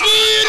Jesus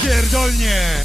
pierdolnie!